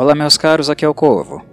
Olá, meus caros, aqui é o Corvo.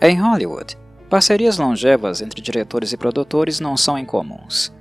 Em Hollywood, parcerias longevas entre diretores e produtores não são incomuns.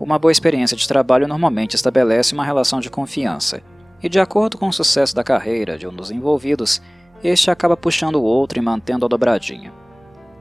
Uma boa experiência de trabalho normalmente estabelece uma relação de confiança, e de acordo com o sucesso da carreira de um dos envolvidos, este acaba puxando o outro e mantendo a dobradinha.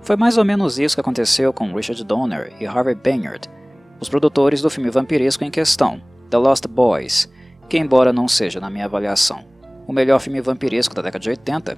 Foi mais ou menos isso que aconteceu com Richard Donner e Harvey Banyard, os produtores do filme vampiresco em questão, The Lost Boys, que embora não seja, na minha avaliação, o melhor filme vampiresco da década de 80,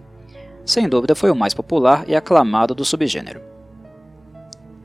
sem dúvida foi o mais popular e aclamado do subgênero.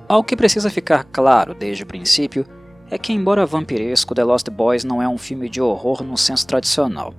Algo que precisa ficar claro desde o princípio é que, embora vampiresco, The Lost Boys não é um filme de horror no senso tradicional.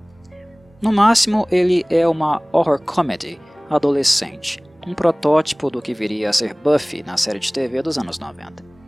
No máximo, ele é uma horror comedy adolescente, um protótipo do que viria a ser Buffy na série de TV dos anos 90.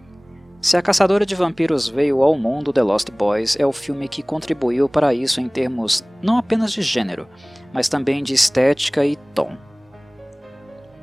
Se a Caçadora de Vampiros veio ao mundo, The Lost Boys é o filme que contribuiu para isso em termos não apenas de gênero, mas também de estética e tom.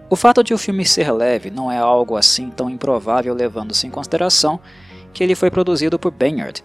O fato de o filme ser leve não é algo assim tão improvável levando-se em consideração que ele foi produzido por Banyard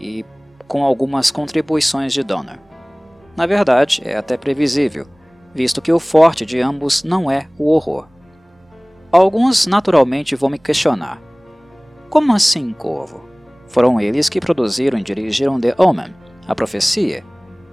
e com algumas contribuições de Donner. Na verdade, é até previsível, visto que o forte de ambos não é o horror. Alguns naturalmente vão me questionar como assim, Corvo? Foram eles que produziram e dirigiram The Omen, a profecia,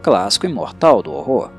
clássico imortal do horror.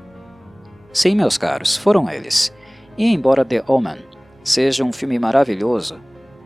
Sim, meus caros, foram eles. E embora The Omen seja um filme maravilhoso,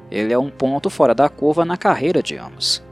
ele é um ponto fora da curva na carreira de ambos.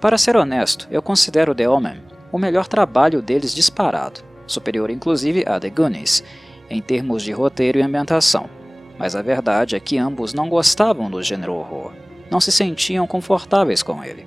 Para ser honesto, eu considero The Omen o melhor trabalho deles disparado, superior inclusive a The Goonies, em termos de roteiro e ambientação. Mas a verdade é que ambos não gostavam do gênero horror não se sentiam confortáveis com ele.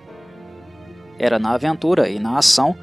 Era na aventura e na ação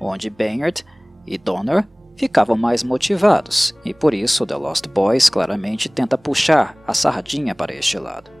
onde Banyard e Donner ficavam mais motivados, e por isso The Lost Boys claramente tenta puxar a sardinha para este lado.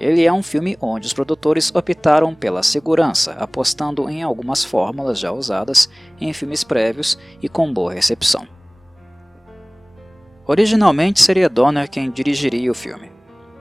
Ele é um filme onde os produtores optaram pela segurança, apostando em algumas fórmulas já usadas em filmes prévios e com boa recepção. Originalmente seria Donner quem dirigiria o filme,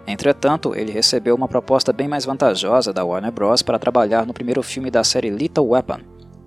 Entretanto, ele recebeu uma proposta bem mais vantajosa da Warner Bros. para trabalhar no primeiro filme da série Little Weapon,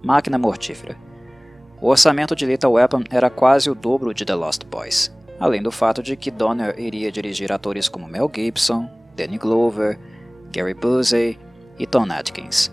Máquina Mortífera. O orçamento de Little Weapon era quase o dobro de The Lost Boys, além do fato de que Donner iria dirigir atores como Mel Gibson, Danny Glover, Gary Busey e Tom Atkins.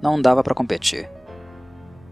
Não dava para competir.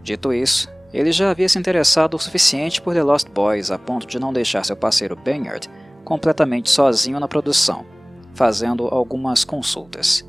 Dito isso, ele já havia se interessado o suficiente por The Lost Boys a ponto de não deixar seu parceiro Banyard completamente sozinho na produção, fazendo algumas consultas.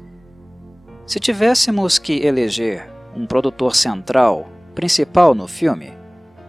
Se tivéssemos que eleger um produtor central, principal no filme,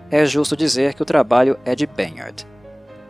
é justo dizer que o trabalho é de Banyard,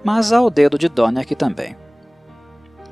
mas há o dedo de Donner aqui também.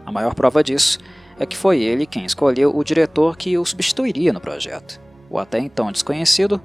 A maior prova disso é que foi ele quem escolheu o diretor que o substituiria no projeto, o até então desconhecido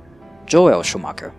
Joel Schumacher.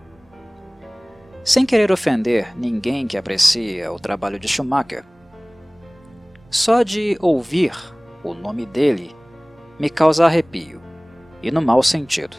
Sem querer ofender ninguém que aprecia o trabalho de Schumacher, só de ouvir o nome dele me causa arrepio, e no mau sentido.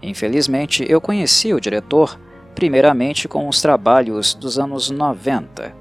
Infelizmente, eu conheci o diretor primeiramente com os trabalhos dos anos 90,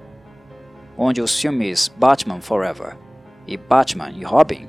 onde os filmes Batman Forever e Batman e Robin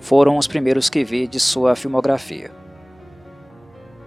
foram os primeiros que vi de sua filmografia.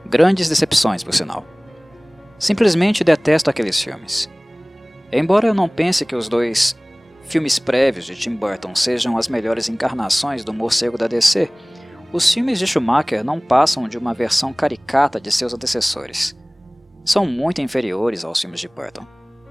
Grandes decepções, por sinal. Simplesmente detesto aqueles filmes. Embora eu não pense que os dois filmes prévios de Tim Burton sejam as melhores encarnações do morcego da DC, os filmes de Schumacher não passam de uma versão caricata de seus antecessores. São muito inferiores aos filmes de Burton,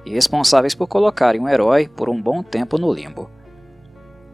e responsáveis por colocarem um herói por um bom tempo no limbo.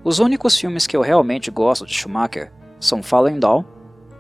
Os únicos filmes que eu realmente gosto de Schumacher são Fallen Down,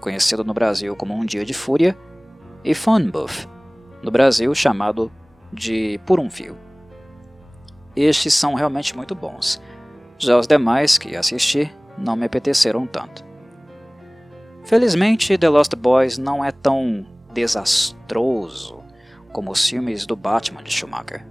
conhecido no Brasil como Um Dia de Fúria, e Booth, no Brasil chamado de Por um Fio estes são realmente muito bons. Já os demais que assisti não me apeteceram tanto. Felizmente, The Lost Boys não é tão desastroso como os filmes do Batman de Schumacher,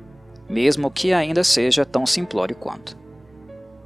mesmo que ainda seja tão simplório quanto.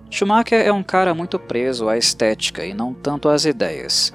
Schumacher é um cara muito preso à estética e não tanto às ideias.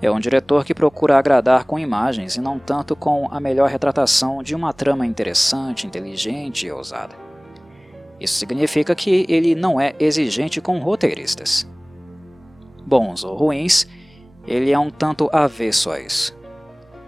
É um diretor que procura agradar com imagens e não tanto com a melhor retratação de uma trama interessante, inteligente e ousada. Isso significa que ele não é exigente com roteiristas. Bons ou ruins, ele é um tanto avesso a isso.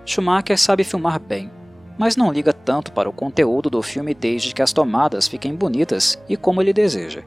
Schumacher sabe filmar bem, mas não liga tanto para o conteúdo do filme desde que as tomadas fiquem bonitas e como ele deseja.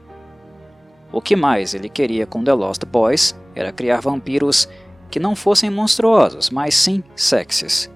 O que mais ele queria com The Lost Boys era criar vampiros que não fossem monstruosos, mas sim sexys.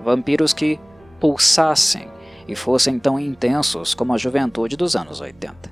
Vampiros que pulsassem e fossem tão intensos como a juventude dos anos 80.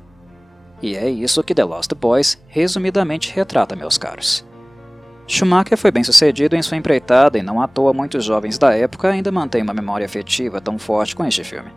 E é isso que The Lost Boys resumidamente retrata, meus caros. Schumacher foi bem sucedido em sua empreitada e não à toa muitos jovens da época ainda mantêm uma memória afetiva tão forte com este filme.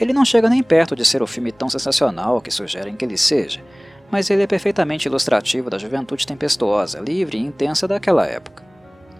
Ele não chega nem perto de ser o filme tão sensacional que sugerem que ele seja, mas ele é perfeitamente ilustrativo da juventude tempestuosa, livre e intensa daquela época.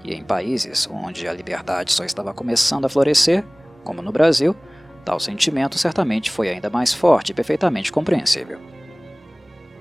E em países onde a liberdade só estava começando a florescer, como no Brasil, tal sentimento certamente foi ainda mais forte e perfeitamente compreensível.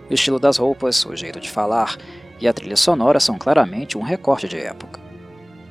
O estilo das roupas, o jeito de falar e a trilha sonora são claramente um recorte de época.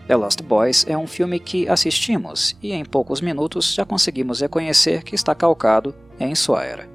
The Lost Boys é um filme que assistimos e em poucos minutos já conseguimos reconhecer que está calcado em sua era.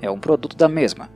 É um produto da mesma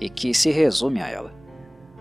e que se resume a ela.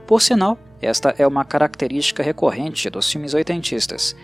Por sinal, esta é uma característica recorrente dos filmes oitentistas.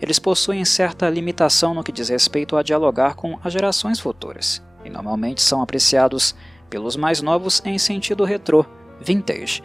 Eles possuem certa limitação no que diz respeito a dialogar com as gerações futuras, e normalmente são apreciados pelos mais novos em sentido retrô, vintage,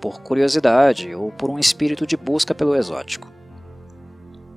por curiosidade ou por um espírito de busca pelo exótico.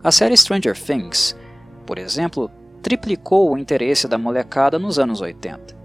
A série Stranger Things, por exemplo, triplicou o interesse da molecada nos anos 80.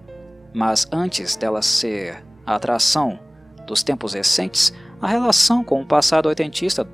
Mas antes dela ser a atração dos tempos recentes, a relação com o passado oitentista,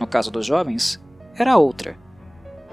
no caso dos jovens, era outra.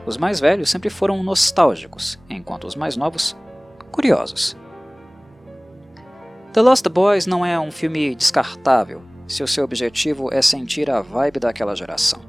Os mais velhos sempre foram nostálgicos, enquanto os mais novos, curiosos. The Lost Boys não é um filme descartável se o seu objetivo é sentir a vibe daquela geração.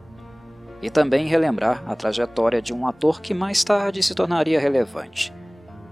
E também relembrar a trajetória de um ator que mais tarde se tornaria relevante,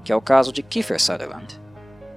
que é o caso de Kiefer Sutherland,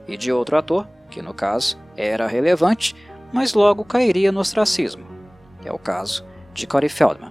e de outro ator, que no caso era relevante, mas logo cairia no ostracismo, é o caso de Corey Feldman.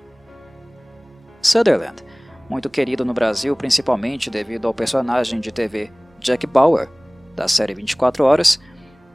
Sutherland, muito querido no Brasil principalmente devido ao personagem de TV Jack Bauer, da série 24 Horas,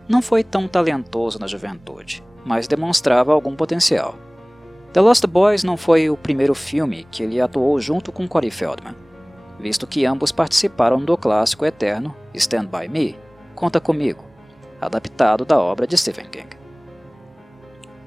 não foi tão talentoso na juventude, mas demonstrava algum potencial. The Lost Boys não foi o primeiro filme que ele atuou junto com Corey Feldman, visto que ambos participaram do clássico eterno Stand By Me, Conta Comigo, adaptado da obra de Stephen King.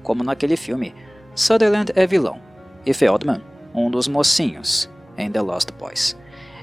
Como naquele filme, Sutherland é vilão e Feldman, um dos mocinhos em The Lost Boys,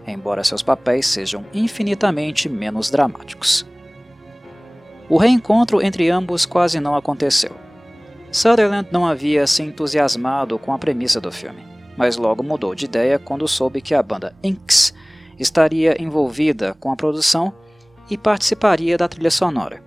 embora seus papéis sejam infinitamente menos dramáticos. O reencontro entre ambos quase não aconteceu. Sutherland não havia se entusiasmado com a premissa do filme, mas logo mudou de ideia quando soube que a banda Inks estaria envolvida com a produção e participaria da trilha sonora.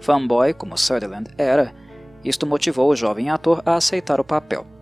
Fanboy, como Sutherland era, isto motivou o jovem ator a aceitar o papel.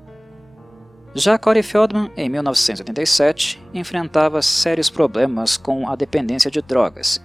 Já Corey Feldman, em 1987, enfrentava sérios problemas com a dependência de drogas.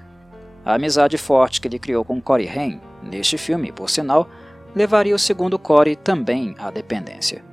A amizade forte que ele criou com Corey Haim, neste filme, por sinal, levaria o segundo Corey também à dependência.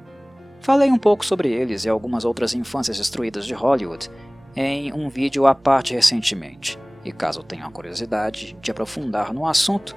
Falei um pouco sobre eles e algumas outras infâncias destruídas de Hollywood em um vídeo à parte recentemente, e caso tenham a curiosidade de aprofundar no assunto,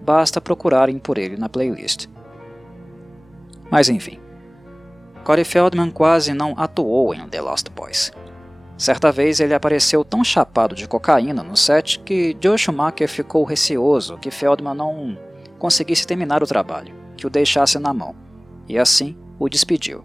basta procurarem por ele na playlist. Mas enfim, Corey Feldman quase não atuou em The Lost Boys. Certa vez ele apareceu tão chapado de cocaína no set que Joe Schumacher ficou receoso que Feldman não conseguisse terminar o trabalho, que o deixasse na mão, e assim o despediu.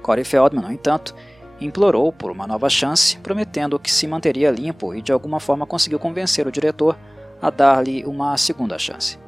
Corey Feldman, no entanto, implorou por uma nova chance, prometendo que se manteria limpo e de alguma forma conseguiu convencer o diretor a dar-lhe uma segunda chance.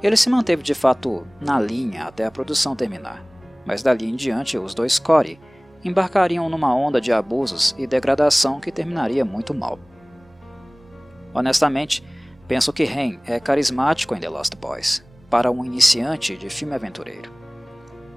Ele se manteve de fato na linha até a produção terminar, mas dali em diante os dois Corey embarcariam numa onda de abusos e degradação que terminaria muito mal. Honestamente, penso que Ren é carismático em The Lost Boys, para um iniciante de filme aventureiro.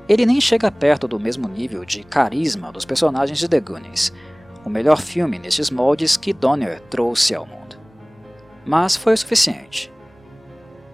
Ele nem chega perto do mesmo nível de carisma dos personagens de The Goonies, o melhor filme nestes moldes que Donner trouxe ao mundo mas foi o suficiente.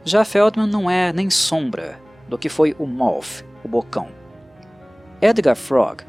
Já Feldman não é nem sombra do que foi o Moth, o Bocão. Edgar Frog,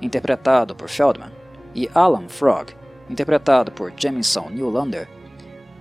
interpretado por Feldman, e Alan Frog, interpretado por Jamison Newlander,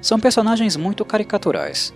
são personagens muito caricaturais.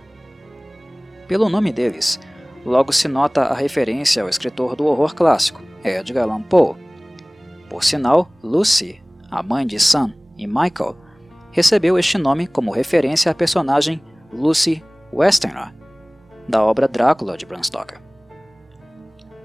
Pelo nome deles, logo se nota a referência ao escritor do horror clássico, Edgar Allan Poe. Por sinal, Lucy, a mãe de Sam e Michael, recebeu este nome como referência à personagem Lucy Westenra, da obra Drácula de Bram Stoker.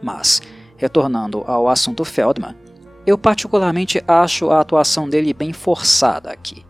Mas, retornando ao assunto Feldman, eu particularmente acho a atuação dele bem forçada aqui.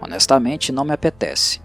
Honestamente, não me apetece.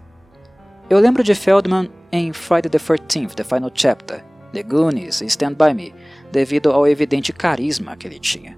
Eu lembro de Feldman em Friday the 13th, The Final Chapter, The Goonies e Stand By Me, devido ao evidente carisma que ele tinha.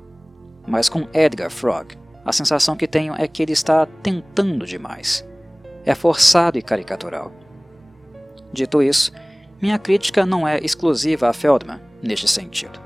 Mas com Edgar Frog, a sensação que tenho é que ele está tentando demais. É forçado e caricatural. Dito isso, minha crítica não é exclusiva a Feldman neste sentido.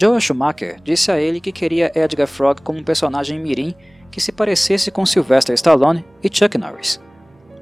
Joel Schumacher disse a ele que queria Edgar Frog como um personagem mirim que se parecesse com Sylvester Stallone e Chuck Norris.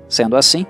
Sendo assim,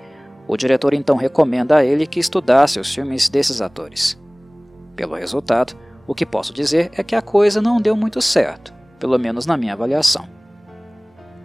o diretor então recomenda a ele que estudasse os filmes desses atores. Pelo resultado, o que posso dizer é que a coisa não deu muito certo, pelo menos na minha avaliação.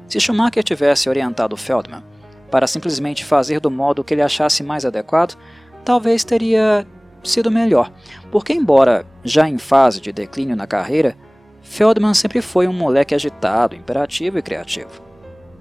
Se Schumacher tivesse orientado Feldman para simplesmente fazer do modo que ele achasse mais adequado, talvez teria sido melhor, porque, embora já em fase de declínio na carreira, Feldman sempre foi um moleque agitado, imperativo e criativo.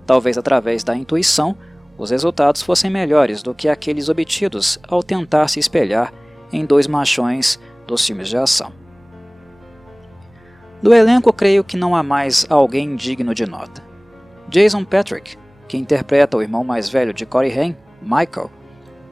Talvez através da intuição, os resultados fossem melhores do que aqueles obtidos ao tentar se espelhar em dois machões dos filmes de ação. Do elenco, creio que não há mais alguém digno de nota. Jason Patrick, que interpreta o irmão mais velho de Corey Haim, Michael,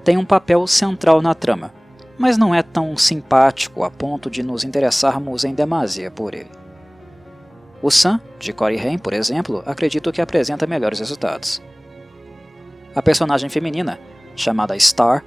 tem um papel central na trama, mas não é tão simpático a ponto de nos interessarmos em demasia por ele. O Sam, de Corey Haim, por exemplo, acredito que apresenta melhores resultados. A personagem feminina, chamada Star,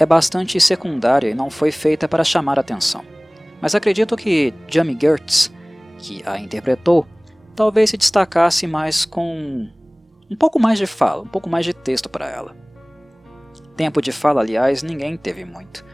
é bastante secundária e não foi feita para chamar atenção. Mas acredito que Jamie Gertz, que a interpretou, talvez se destacasse mais com um pouco mais de fala, um pouco mais de texto para ela. Tempo de fala, aliás, ninguém teve muito.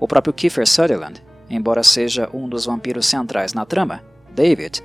O próprio Kiefer Sutherland, embora seja um dos vampiros centrais na trama, David,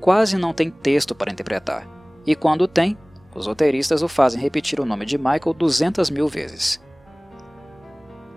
quase não tem texto para interpretar, e quando tem, os roteiristas o fazem repetir o nome de Michael 200 mil vezes.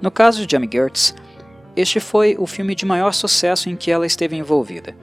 No caso de Jamie Gertz, este foi o filme de maior sucesso em que ela esteve envolvida.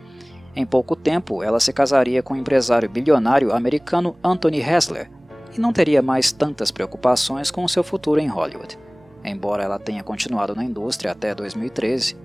Em pouco tempo, ela se casaria com o empresário bilionário americano Anthony Hessler e não teria mais tantas preocupações com seu futuro em Hollywood embora ela tenha continuado na indústria até 2013,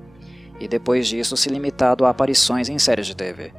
e depois disso se limitado a aparições em séries de TV.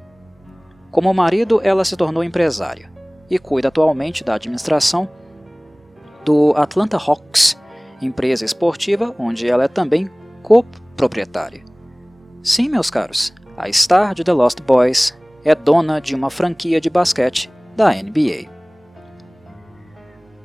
Como marido, ela se tornou empresária e cuida atualmente da administração do Atlanta Hawks, empresa esportiva onde ela é também coproprietária. Sim, meus caros, a star de The Lost Boys é dona de uma franquia de basquete da NBA.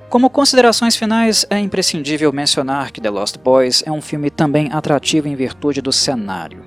Como considerações finais, é imprescindível mencionar que The Lost Boys é um filme também atrativo em virtude do cenário.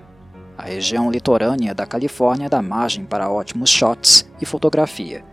A região litorânea da Califórnia dá margem para ótimos shots e fotografia.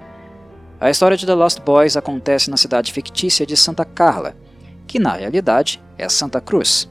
A história de The Lost Boys acontece na cidade fictícia de Santa Carla, que na realidade é Santa Cruz.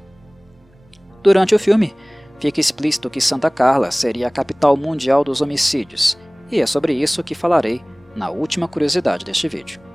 Durante o filme, fica explícito que Santa Carla seria a capital mundial dos homicídios, e é sobre isso que falarei na última curiosidade deste vídeo.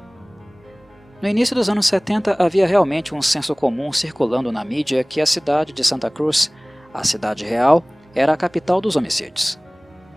No início dos anos 70 havia realmente um senso comum circulando na mídia que a cidade de Santa Cruz, a cidade real, era a capital dos homicídios.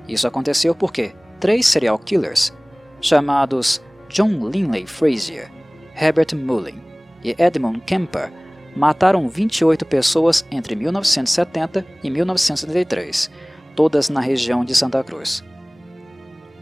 Isso aconteceu porque três serial killers, chamados John Linley Frazier, Herbert Mullin e Edmund Kemper, mataram 28 pessoas entre 1970 e 1973, todas na região de Santa Cruz.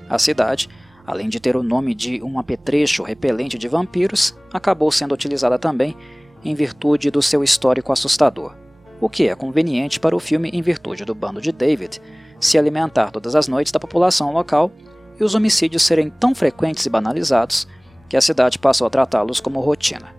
A cidade além de ter o nome de um apetrecho repelente de vampiros, acabou sendo utilizada também em virtude do seu histórico assustador, o que é conveniente para o filme em virtude do bando de David se alimentar todas as noites da população local e os homicídios serem tão frequentes e banalizados que a cidade passou a tratá-los como rotina,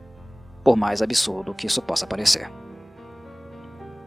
por mais absurdo que isso possa parecer.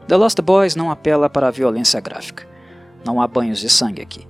The Lost Boys não apela para a violência gráfica. Não há banhos de sangue aqui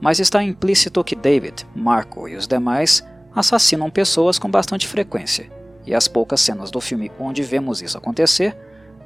mas está implícito que David, Marco e os demais assassinam pessoas com bastante frequência, e as poucas cenas do filme onde vemos isso acontecer,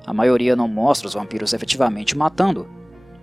a maioria não mostra os vampiros efetivamente matando,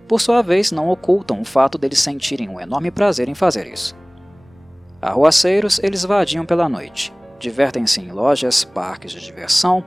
por sua vez não ocultam o fato deles sentirem um enorme prazer em fazer isso. Arruaceiros, eles vadiam pela noite, divertem-se em lojas, parques de diversão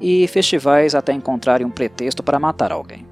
e festivais até encontrarem um pretexto para matar alguém.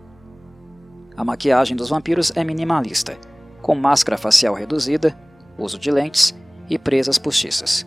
A maquiagem dos vampiros é minimalista, com máscara facial reduzida, uso de lentes e presas postiças,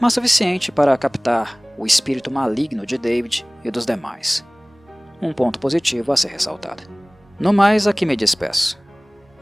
mas suficiente para captar o espírito maligno de David e dos demais. Um ponto positivo a ser ressaltado. No mais, aqui me despeço.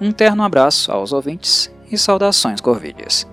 Um terno abraço aos ouvintes e saudações corvídeas.